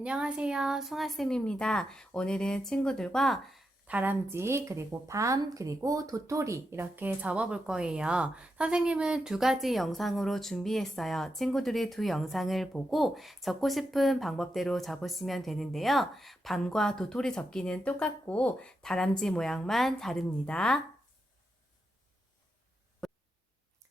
안녕하세요. 송아쌤입니다. 오늘은 친구들과 다람쥐, 그리고 밤, 그리고 도토리 이렇게 접어볼 거예요. 선생님은 두 가지 영상으로 준비했어요. 친구들이 두 영상을 보고 접고 싶은 방법대로 접으시면 되는데요. 밤과 도토리 접기는 똑같고 다람쥐 모양만 다릅니다.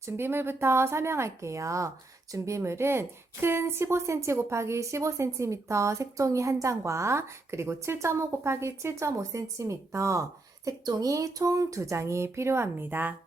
준비물부터 설명할게요. 준비물은 큰 15cm 곱하기 15cm 색종이 한 장과 그리고 7.5 곱하기 7.5cm 색종이 총 두 장이 필요합니다.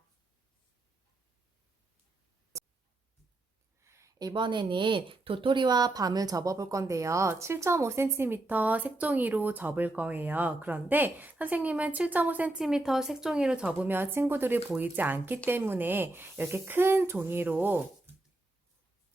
이번에는 도토리와 밤을 접어볼 건데요. 7.5cm 색종이로 접을 거예요. 그런데 선생님은 7.5cm 색종이로 접으면 친구들이 보이지 않기 때문에 이렇게 큰 종이로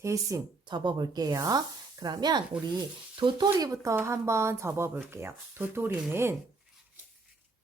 대신 접어볼게요. 그러면 우리 도토리부터 한번 접어볼게요. 도토리는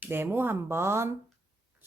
네모 한번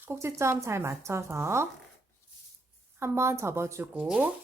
꼭지점 잘 맞춰서 한번 접어주고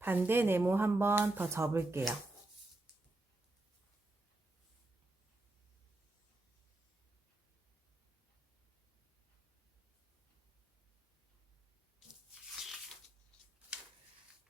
반대 네모 한번 더 접을게요.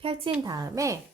펼친 다음에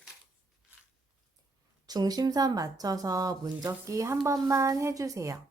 중심선 맞춰서 문접기 한 번만 해주세요.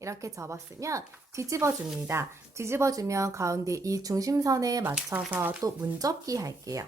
이렇게 접었으면 뒤집어 줍니다. 뒤집어 주면 가운데 이 중심선에 맞춰서 또 문접기 할게요.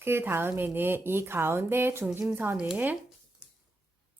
그 다음에는 이 가운데 중심선을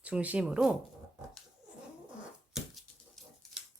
중심으로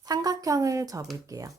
삼각형을 접을게요.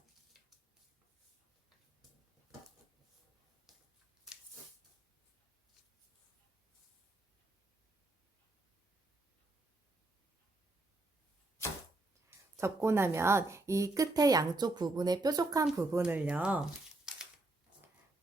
접고 나면 이 끝에 양쪽 부분의 뾰족한 부분을요.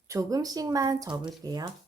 조금씩만 접을게요.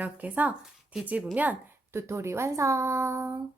이렇게 해서 뒤집으면 도토리 완성!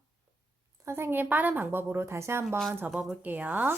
선생님 빠른 방법으로 다시 한번 접어볼게요.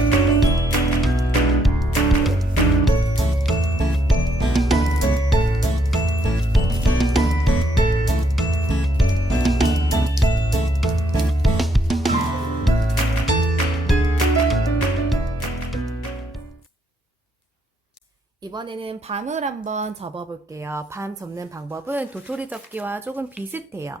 이번에는 밤을 한번 접어볼게요. 밤 접는 방법은 도토리 접기와 조금 비슷해요.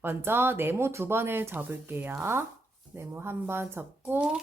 먼저 네모 두 번을 접을게요. 네모 한 번 접고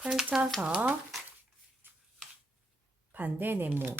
펼쳐서 반대 네모.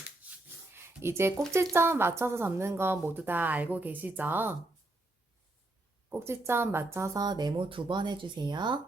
이제 꼭지점 맞춰서 접는 거 모두 다 알고 계시죠? 꼭지점 맞춰서 네모 두 번 해주세요.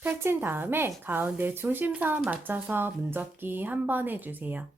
펼친 다음에 가운데 중심선 맞춰서 문접기 한 번 해주세요.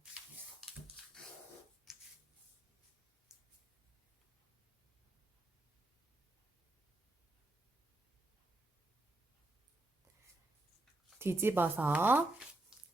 뒤집어서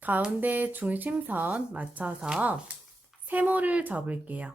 가운데 중심선 맞춰서 세모를 접을게요.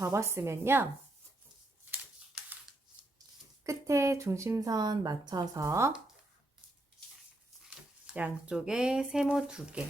접었으면요. 끝에 중심선 맞춰서 양쪽에 세모 두 개.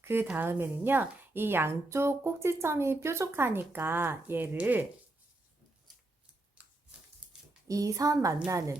그 다음에는요, 이 양쪽 꼭지점이 뾰족하니까 얘를 이 선 만나는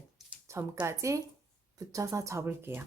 점까지 붙여서 접을게요.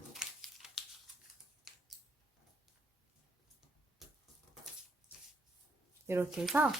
이렇게 해서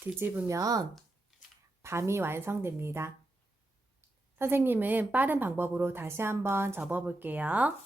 뒤집으면 밤이 완성됩니다. 선생님은 빠른 방법으로 다시 한번 접어볼게요.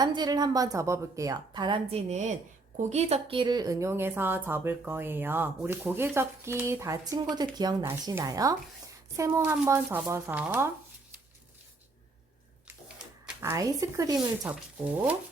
다람쥐를 한번 접어볼게요. 다람쥐는 고기 접기를 응용해서 접을 거예요. 우리 고기 접기 다 친구들 기억나시나요? 세모 한번 접어서 아이스크림을 접고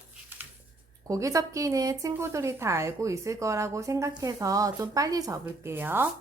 고기 접기는 친구들이 다 알고 있을 거라고 생각해서 좀 빨리 접을게요.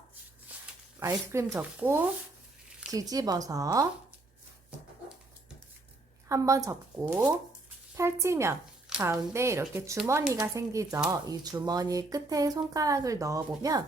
아이스크림 접고 뒤집어서 한번 접고 펼치면 가운데 이렇게 주머니가 생기죠. 이 주머니 끝에 손가락을 넣어보면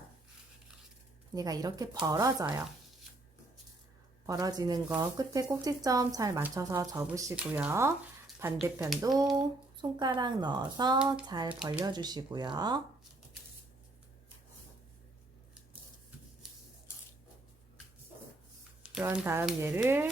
얘가 이렇게 벌어져요. 벌어지는 거 끝에 꼭지점 잘 맞춰서 접으시고요. 반대편도 손가락 넣어서 잘 벌려주시고요. 그런 다음 얘를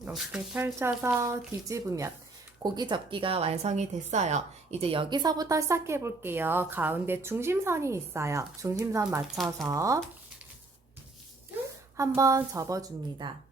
이렇게 펼쳐서 뒤집으면 고기 접기가 완성이 됐어요. 이제 여기서부터 시작해 볼게요. 가운데 중심선이 있어요. 중심선 맞춰서 한번 접어줍니다.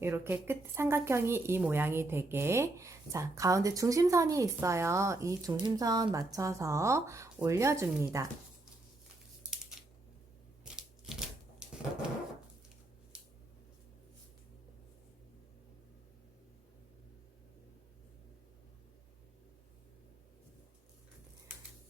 이렇게 끝 삼각형이 이 모양이 되게 자 가운데 중심선이 있어요. 이 중심선 맞춰서 올려줍니다.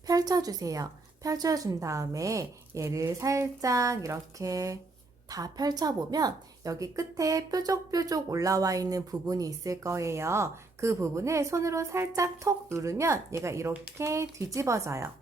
펼쳐주세요. 펼쳐준 다음에 얘를 살짝 이렇게 다 펼쳐보면 여기 끝에 뾰족뾰족 올라와 있는 부분이 있을 거예요. 그 부분을 손으로 살짝 톡 누르면 얘가 이렇게 뒤집어져요.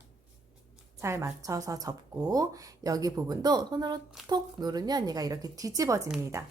잘 맞춰서 접고 여기 부분도 손으로 톡 누르면 얘가 이렇게 뒤집어집니다.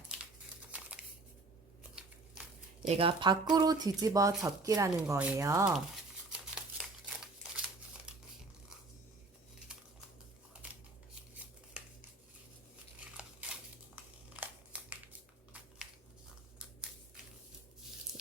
얘가 밖으로 뒤집어 접기라는 거예요.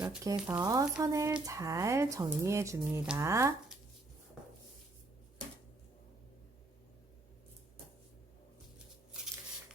이렇게 해서 선을 잘 정리해 줍니다.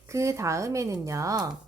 그 다음에는요.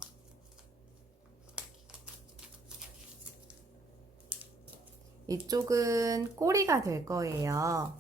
이쪽은 꼬리가 될 거예요.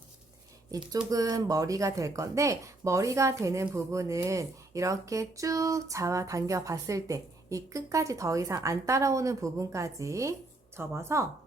이쪽은 머리가 될 건데 머리가 되는 부분은 이렇게 쭉 잡아 당겨 봤을 때 이 끝까지 더 이상 안 따라오는 부분까지 접어서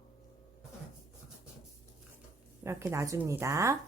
이렇게 놔줍니다.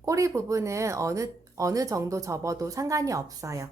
꼬리 부분은 어느, 어느 정도 접어도 상관이 없어요.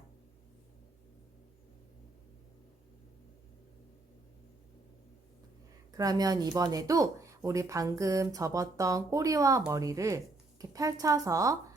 그러면 이번에도 우리 방금 접었던 꼬리와 머리를 이렇게 펼쳐서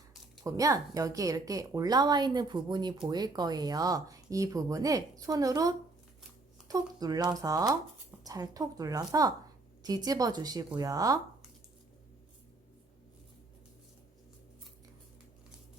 보면 여기에 이렇게 올라와 있는 부분이 보일 거예요. 이 부분을 손으로 톡 눌러서 잘 톡 눌러서 뒤집어 주시고요.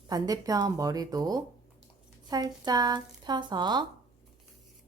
반대편 머리도 살짝 펴서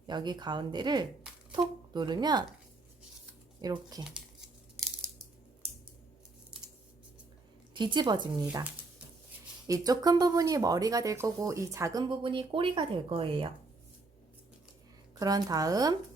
여기 가운데를 톡 누르면 이렇게 뒤집어집니다. 이쪽 큰 부분이 머리가 될 거고 이 작은 부분이 꼬리가 될 거예요. 그런 다음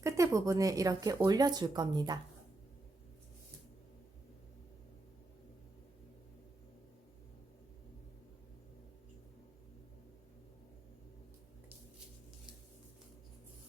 끝에 부분을 이렇게 올려줄 겁니다.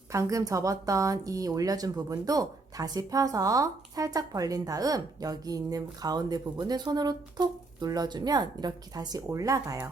방금 접었던 이 올려준 부분도 다시 펴서 살짝 벌린 다음 여기 있는 가운데 부분을 손으로 톡 눌러주면 이렇게 다시 올라가요.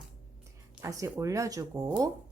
다시 올려주고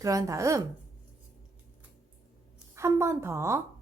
그런 다음 한 번 더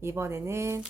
이번에는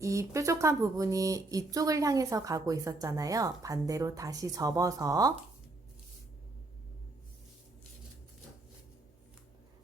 이 뾰족한 부분이 이쪽을 향해서 가고 있었잖아요. 반대로 다시 접어서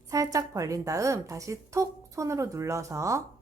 살짝 벌린 다음 다시 톡 손으로 눌러서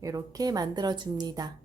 이렇게 만들어 줍니다.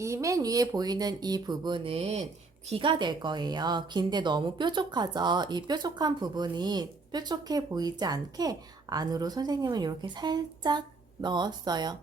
이 맨 위에 보이는 이 부분은 귀가 될 거예요. 귀인데 너무 뾰족하죠? 이 뾰족한 부분이 뾰족해 보이지 않게 안으로 선생님은 이렇게 살짝 넣었어요.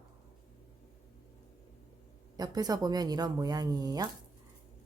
옆에서 보면 이런 모양이에요.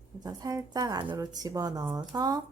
그래서 살짝 안으로 집어 넣어서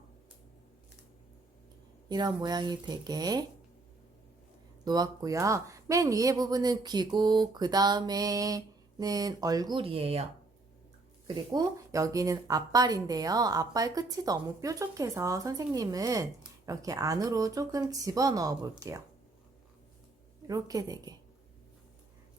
이런 모양이 되게 놓았고요. 맨 위에 부분은 귀고 그 다음에는 얼굴이에요. 그리고 여기는 앞발인데요. 앞발 끝이 너무 뾰족해서 선생님은 이렇게 안으로 조금 집어넣어 볼게요. 이렇게 되게.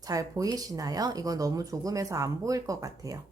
잘 보이시나요? 이건 너무 조금해서 안 보일 것 같아요.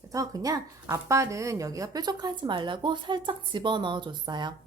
그래서 그냥 앞발은 여기가 뾰족하지 말라고 살짝 집어넣어 줬어요.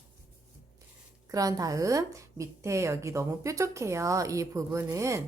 그런 다음 밑에 여기 너무 뾰족해요. 이 부분은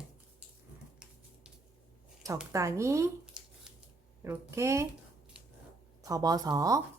적당히 이렇게 접어서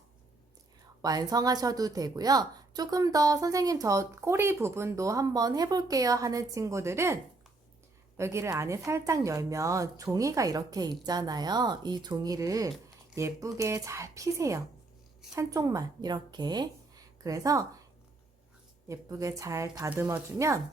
완성하셔도 되고요. 조금 더 선생님 저 꼬리 부분도 한번 해볼게요 하는 친구들은 여기를 안에 살짝 열면 종이가 이렇게 있잖아요. 이 종이를 예쁘게 잘 피세요. 한쪽만 이렇게. 그래서 예쁘게 잘 다듬어주면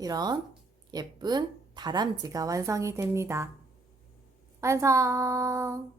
이런 예쁜 다람쥐가 완성이 됩니다. 완성!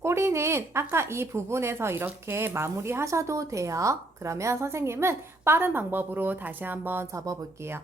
꼬리는 아까 이 부분에서 이렇게 마무리 하셔도 돼요. 그러면 선생님은 빠른 방법으로 다시 한번 접어 볼게요.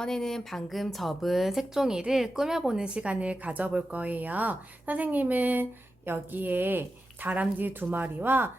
이번에는 방금 접은 색종이를 꾸며보는 시간을 가져볼 거예요. 선생님은 여기에 다람쥐 두 마리와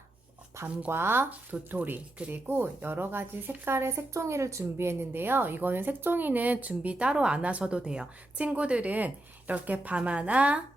밤과 도토리 그리고 여러 가지 색깔의 색종이를 준비했는데요. 이거는 색종이는 준비 따로 안 하셔도 돼요. 친구들은 이렇게 밤 하나,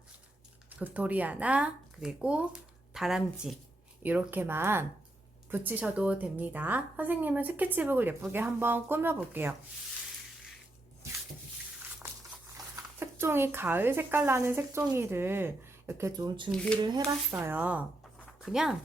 도토리 하나, 그리고 다람쥐 이렇게만 붙이셔도 됩니다. 선생님은 스케치북을 예쁘게 한번 꾸며볼게요. 색종이 가을 색깔 나는 색종이를 이렇게 좀 준비를 해봤어요. 그냥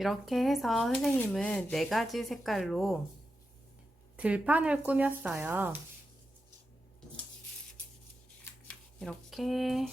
이렇게 해서 선생님은 네 가지 색깔로 들판을 꾸몄어요. 이렇게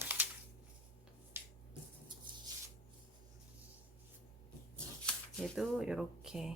얘도 이렇게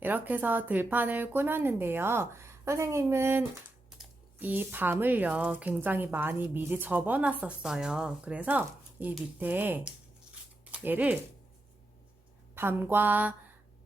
이렇게 해서 들판을 꾸몄는데요. 선생님은 이 밤을요 굉장히 많이 미리 접어놨었어요. 그래서 이 밑에 얘를 밤과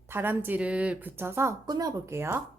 다람쥐를 붙여서 꾸며볼게요.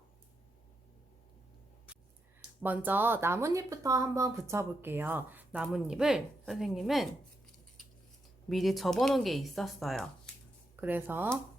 먼저 나뭇잎부터 한번 붙여볼게요. 나뭇잎을 선생님은 미리 접어놓은 게 있었어요. 그래서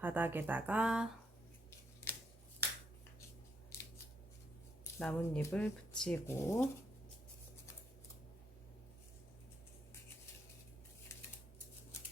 바닥에다가 나뭇잎을 붙이고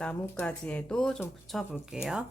나뭇가지에도 좀 붙여볼게요.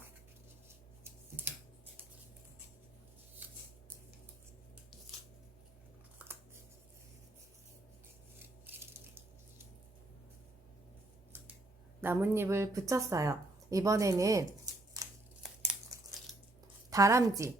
나뭇잎을 붙였어요. 이번에는 다람쥐.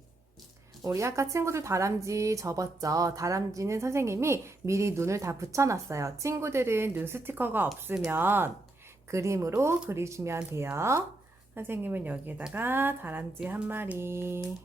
우리 아까 친구들 다람쥐 접었죠? 다람쥐는 선생님이 미리 눈을 다 붙여놨어요. 친구들은 눈 스티커가 없으면 그림으로 그리시면 돼요. 선생님은 여기에다가 다람쥐 한 마리.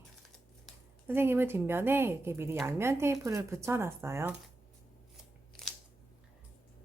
선생님은 뒷면에 이렇게 미리 양면 테이프를 붙여놨어요.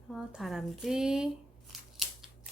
어, 다람쥐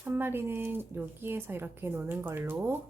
한 마리는 여기에서 이렇게 노는 걸로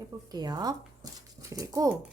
해볼게요. 그리고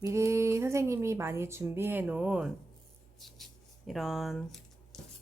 미리 선생님이 많이 준비해 놓은 이런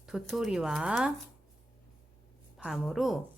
도토리와 밤으로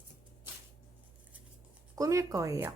꾸밀 거예요.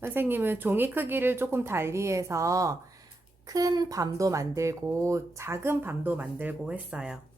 선생님은 종이 크기를 조금 달리해서 큰 밤도 만들고 작은 밤도 만들고 했어요.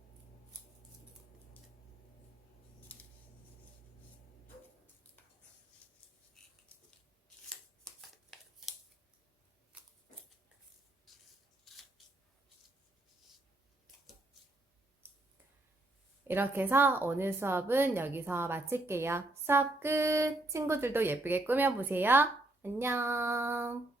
이렇게 해서 오늘 수업은 여기서 마칠게요. 수업 끝. 친구들도 예쁘게 꾸며보세요. 안녕.